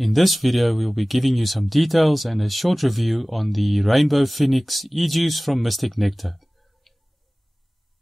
In this video, we'll be giving you some details and a short review on the Rainbow Phoenix e-juice from Mystic Nectar.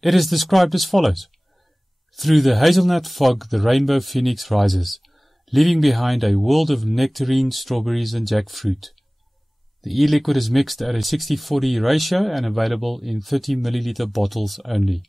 It is described as follows. Through the hazelnut fog, the Rainbow Phoenix rises, leaving behind a world of nectarine, strawberries and jackfruit. The e-liquid is mixed at a 60-40 ratio and available in 30 milliliter bottles only.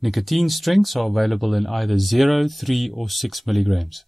Nicotine strengths are available in either 0, 3 or 6 milligrams.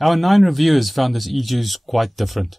Our nine reviewers found this e-juice quite different.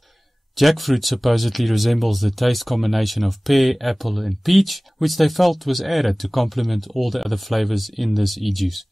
Jackfruit supposedly resembles the taste combination of pear, apple and peach, which they felt was added to complement all the other flavors in this e-juice.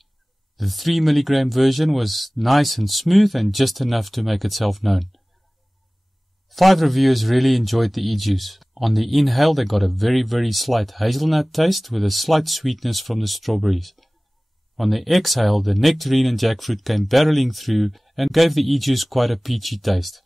The 3 milligram version was nice and smooth and just enough to make itself known. Five reviewers really enjoyed the e-juice. On the inhale, they got a very, very slight hazelnut taste with a slight sweetness from the strawberries. On the exhale, the nectarine and jackfruit came barreling through and gave the e-juice quite a peachy taste.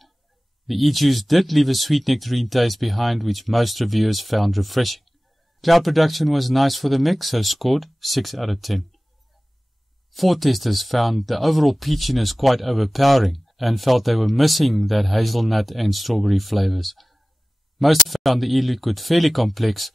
The e-juice did leave a sweet nectarine taste behind which most reviewers found refreshing. Cloud production was nice for the mix, so scored 6 out of 10. Four testers found the overall peachiness quite overpowering and felt they were missing that hazelnut and strawberry flavors. Most found the e-liquid fairly complex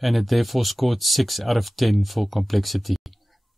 and it therefore scored 6 out of 10 for complexity.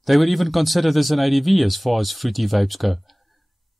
They would even consider this an ADV as far as fruity vapes go.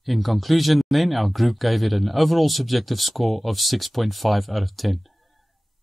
In conclusion, then, our group gave it an overall subjective score of 6.5 out of 10.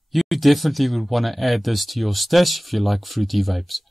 You definitely would want to add this to your stash if you like fruity vapes.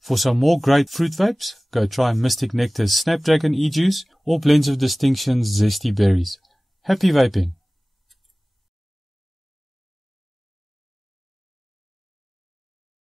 For some more great fruit vapes, go try Mystic Nectar's Snapdragon e-juice or blends of distinctions zesty berries. Happy vaping!